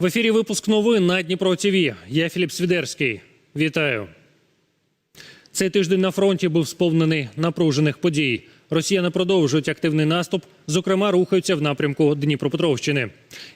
В ефірі випуск новин на Дніпро ТВ. Я Філіп Свідерський. Вітаю. Цей тиждень на фронті був сповнений напружених подій. Росіяни продовжують активний наступ, зокрема, рухаються в напрямку Дніпропетровщини.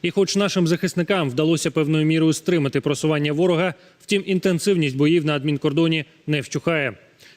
І, хоч нашим захисникам вдалося певною мірою стримати просування ворога, втім інтенсивність боїв на адмінкордоні не вщухає.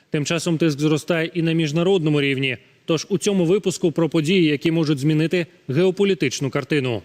Тим часом тиск зростає і на міжнародному рівні. Тож у цьому випуску про події, які можуть змінити геополітичну картину.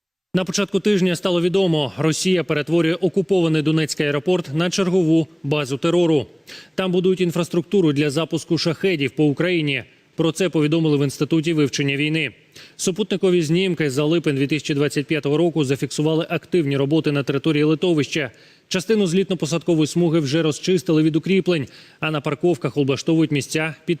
На початку тижня стало відомо, Росія перетворює окупований Донецький аеропорт на чергову базу терору. Там будують інфраструктуру для запуску шахедів по Україні. Про це повідомили в інституті вивчення війни. Супутникові знімки за липень 2025 року зафіксували активні роботи на території литовища. Частину злітно-посадкової смуги вже розчистили від укріплень, а на парковках облаштовують місця під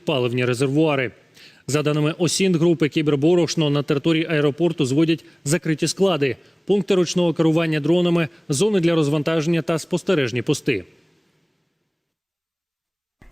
паливні резервуари. За даними ОСІН групи Кіберборошно, на території аеропорту зводять закриті склади, пункти ручного керування дронами, зони для розвантаження та спостережні пости.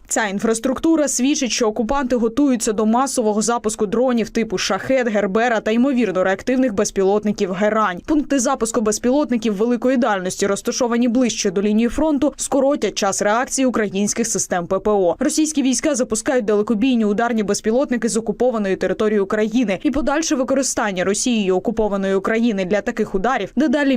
Ця інфраструктура свідчить, що окупанти готуються до масового запуску дронів типу шахет, гербера та ймовірно реактивних безпілотників Герань. Пункти запуску безпілотників великої дальності, розташовані ближче до лінії фронту, скоротять час реакції українських систем ППО. Російські війська запускають далекобійні ударні безпілотники з окупованої території України, і подальше використання Росією окупованої України для таких ударів дедалі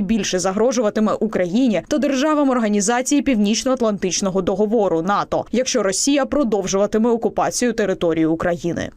більше загрожуватиме Україні та державам організації Північно-Атлантичного договору НАТО, якщо Росія продовжуватиме окупацію території України.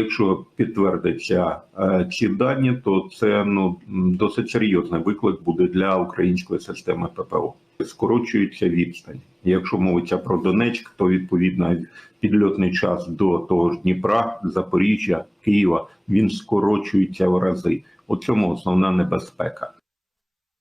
Якщо підтвердяться е, ці дані, то це ну досить серйозний виклик буде для української системи ППО. Скорочується відстань. Якщо мовиться про Донецьк, то відповідно підльотний час до того ж Дніпра, Запоріжжя, Києва він скорочується в рази. У цьому основна небезпека.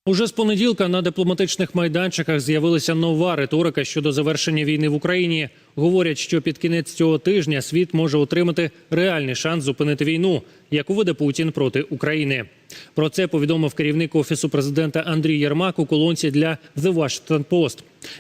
Уже з понеділка на дипломатичних майданчиках з'явилася нова риторика щодо завершення війни в Україні. Говорять, що під кінець цього тижня світ може отримати реальний шанс зупинити війну, яку веде Путін проти України. Про це повідомив керівник офісу президента Андрій Єрмак у колонці для The Washington Post.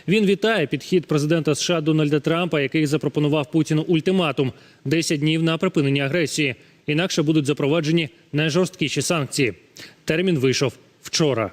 Він вітає підхід президента США Дональда Трампа, який запропонував Путіну ультиматум 10 днів на припинення агресії. Інакше будуть запроваджені найжорсткіші санкції. Термін вийшов вчора.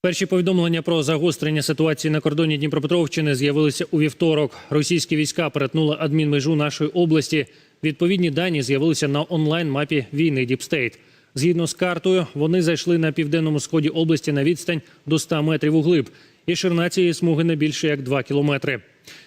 Перші повідомлення про загострення ситуації на кордоні Дніпропетровщини з'явилися у вівторок. Російські війська перетнули адмінмежу нашої області. Відповідні дані з'явилися на онлайн-мапі війни Діпстейт. Згідно з картою, вони зайшли на південному сході області на відстань до 100 метрів углиб. І ширина цієї смуги не більше як 2 кілометри.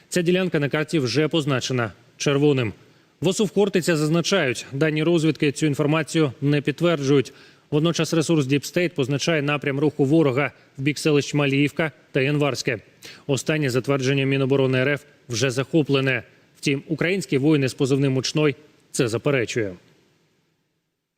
Ця ділянка на карті вже позначена червоним. В в зазначають, дані розвідки цю інформацію не підтверджують. Водночас ресурс Діпстейт позначає напрям руху ворога в бік селищ Маліївка та Январське. Останнє затвердження Міноборони РФ вже захоплене. Втім, українські воїни з позивним «Мучной» це заперечує.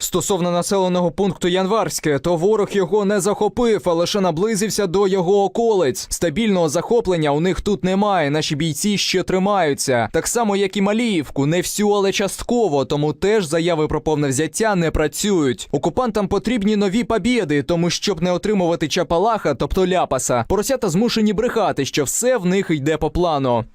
Стосовно населеного пункту Январське, то ворог його не захопив, а лише наблизився до його околиць. Стабільного захоплення у них тут немає. Наші бійці ще тримаються. Так само, як і Маліївку, не всю, але частково. Тому теж заяви про повне взяття не працюють. Окупантам потрібні нові побєди, тому щоб не отримувати чапалаха, тобто ляпаса. Поросята змушені брехати, що все в них йде по плану.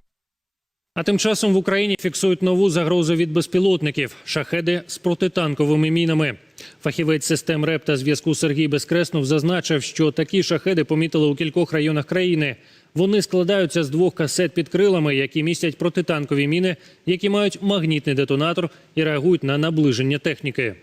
А тим часом в Україні фіксують нову загрозу від безпілотників шахеди з протитанковими мінами. Фахівець систем РЕП та зв'язку Сергій Безкреснов зазначив, що такі шахеди помітили у кількох районах країни. Вони складаються з двох касет під крилами, які містять протитанкові міни, які мають магнітний детонатор і реагують на наближення техніки.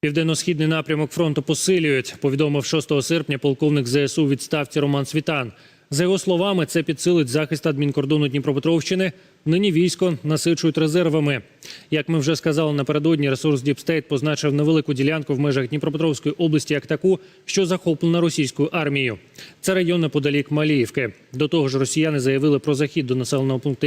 Південно-східний напрямок фронту посилюють, повідомив 6 серпня полковник ЗСУ відставці Роман Світан. За його словами, це підсилить захист адмінкордону Дніпропетровщини. Нині військо насичують резервами. Як ми вже сказали напередодні, ресурс Діпстейт позначив невелику ділянку в межах Дніпропетровської області як таку, що захоплена російською армією. Це район неподалік Маліївки. До того ж, росіяни заявили про захід до населеного пункту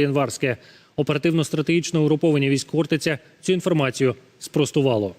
Январське. Оперативно-стратегічне угруповання військ Хортиця цю інформацію спростувало.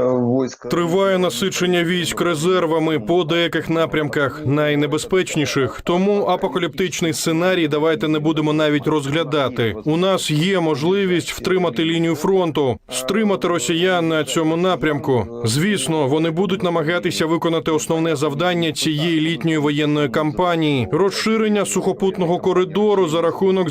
Войск. Триває насичення військ резервами по деяких напрямках найнебезпечніших. Тому апокаліптичний сценарій давайте не будемо навіть розглядати. У нас є можливість втримати лінію фронту, стримати росіян на цьому напрямку. Звісно, вони будуть намагатися виконати основне завдання цієї літньої воєнної кампанії розширення сухопутного коридору за рахунок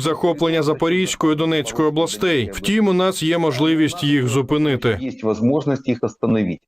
захоплення Запорізької Донецької областей. Втім, у нас є можливість їх зупинити. Есть возможность их остановить.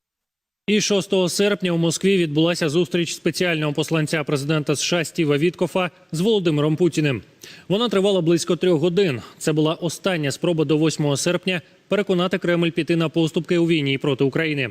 І 6 серпня у Москві відбулася зустріч спеціального посланця президента США Стіва Віткофа з Володимиром Путіним. Вона тривала близько трьох годин. Це була остання спроба до 8 серпня переконати Кремль піти на поступки у війні проти України.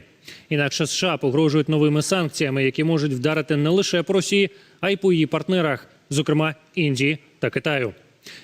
Інакше США погрожують новими санкціями, які можуть вдарити не лише по Росії, а й по її партнерах, зокрема Індії та Китаю.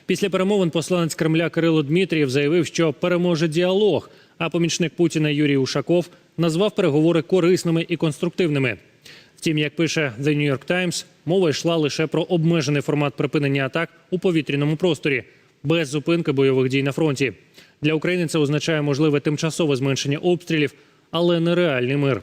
Після перемовин посланець Кремля Кирило Дмитрієв заявив, що переможе діалог. А помічник Путіна Юрій Ушаков назвав переговори корисними і конструктивними. Втім, як пише The New York Times, мова йшла лише про обмежений формат припинення атак у повітряному просторі без зупинки бойових дій на фронті. Для України це означає можливе тимчасове зменшення обстрілів, але не реальний мир.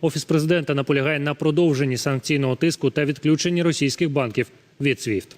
Офіс президента наполягає на продовженні санкційного тиску та відключенні російських банків від SWIFT.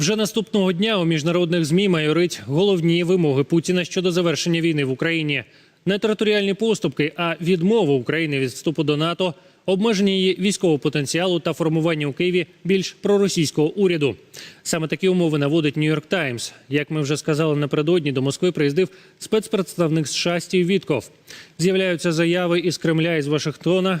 Вже наступного дня у міжнародних змі майорить головні вимоги Путіна щодо завершення війни в Україні. Не територіальні поступки, а відмова України від вступу до НАТО, обмеження її військового потенціалу та формування у Києві більш проросійського уряду. Саме такі умови наводить Нью-Йорк Таймс. Як ми вже сказали напередодні, до Москви приїздив спецпредставник США Стів Вітков. З'являються заяви із Кремля і з Вашингтона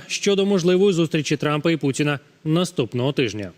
щодо можливої зустрічі Трампа і Путіна наступного тижня.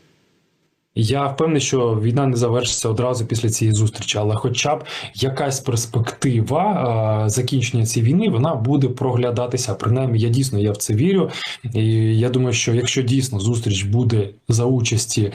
Я впевнений, що війна не завершиться одразу після цієї зустрічі, але хоча б якась перспектива е, закінчення цієї війни вона буде проглядатися. Принаймні, я дійсно я в це вірю. І я думаю, що якщо дійсно зустріч буде за участі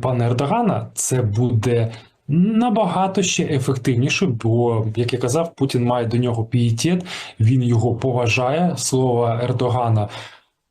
пана Ердогана, це буде. Набагато ще ефективніше, бо як я казав, Путін має до нього пієтет, він його поважає. Слово Ердогана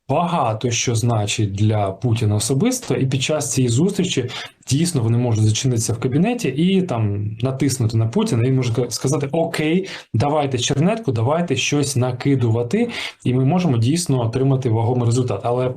багато що значить для Путіна особисто, і під час цієї зустрічі дійсно вони можуть зачинитися в кабінеті і там натиснути на Путіна. І він може сказати: Окей, давайте чернетку, давайте щось накидувати, і ми можемо дійсно отримати вагомий результат. Але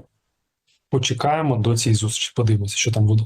почекаємо до цієї зустрічі. Подивимося, що там буде.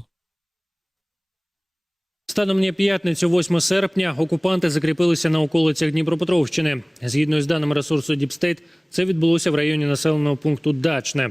Станом на п'ятницю, 8 серпня, окупанти закріпилися на околицях Дніпропетровщини. Згідно з даними ресурсу Діпстейт, це відбулося в районі населеного пункту Дачне.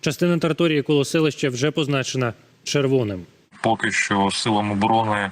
Частина території коло селища вже позначена червоним. поки що силам оборони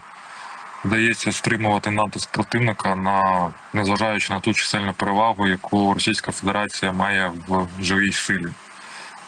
вдається стримувати натиск противника на незважаючи на ту чисельну перевагу, яку Російська Федерація має в живій силі.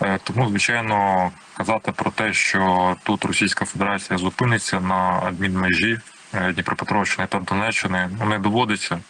Е, Тому, звичайно, казати про те, що тут Російська Федерація зупиниться на адмінмежі е, Дніпропетровщини та Донеччини, ну, не доводиться.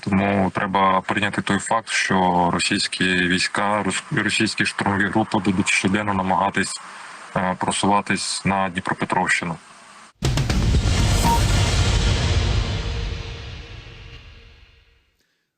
Тому треба прийняти той факт, що російські війська, рос- російські штурмові групи будуть щоденно намагатись е, просуватись на Дніпропетровщину.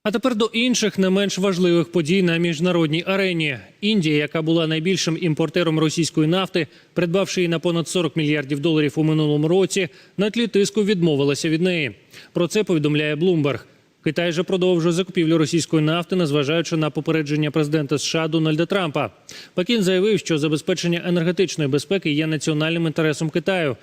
А тепер до інших не менш важливих подій на міжнародній арені. Індія, яка була найбільшим імпортером російської нафти, придбавши її на понад 40 мільярдів доларів у минулому році, на тлі тиску відмовилася від неї. Про це повідомляє Блумберг. Китай же продовжує закупівлю російської нафти, незважаючи на попередження президента США Дональда Трампа. Пекін заявив, що забезпечення енергетичної безпеки є національним інтересом Китаю,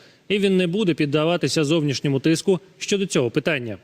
і він не буде піддаватися зовнішньому тиску щодо цього питання.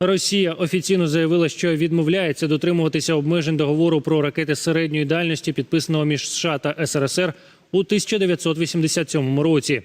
Росія офіційно заявила, що відмовляється дотримуватися обмежень договору про ракети середньої дальності, підписаного між США та СРСР у 1987 році.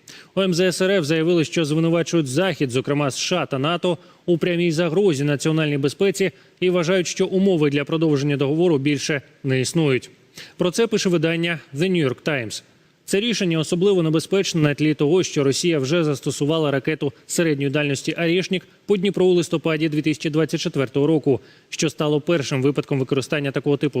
У МЗС РФ заявили, що звинувачують Захід, зокрема США та НАТО, у прямій загрозі національній безпеці і вважають, що умови для продовження договору більше не існують. Про це пише видання The New York Times. Це рішення особливо небезпечне на тлі того, що Росія вже застосувала ракету середньої дальності «Арєшнік» по Дніпру у листопаді 2024 року, що стало першим випадком використання такого типу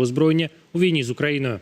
озброєння у війні з Україною.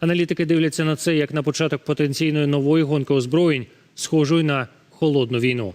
Аналітики дивляться на це як на початок потенційної нової гонки озброєнь, схожої на холодну війну.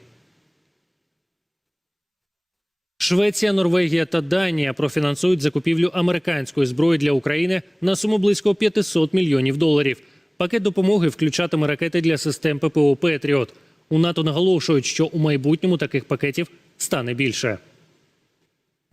Швеція, Норвегія та Данія профінансують закупівлю американської зброї для України на суму близько 500 мільйонів доларів. Пакет допомоги включатиме ракети для систем ППО Петріот. У НАТО наголошують, що у майбутньому таких пакетів стане більше.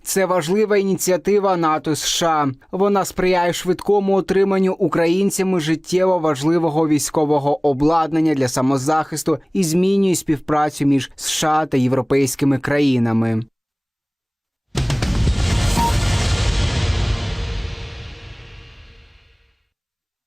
Це важлива ініціатива НАТО США. Вона сприяє швидкому отриманню українцями життєво важливого військового обладнання для самозахисту і змінює співпрацю між США та європейськими країнами.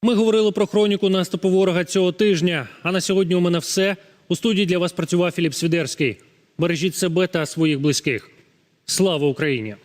Ми говорили про хроніку наступу ворога цього тижня. А на сьогодні у мене все. У студії для вас працював Філіп Свідерський. Бережіть себе та своїх близьких. Слава Україні!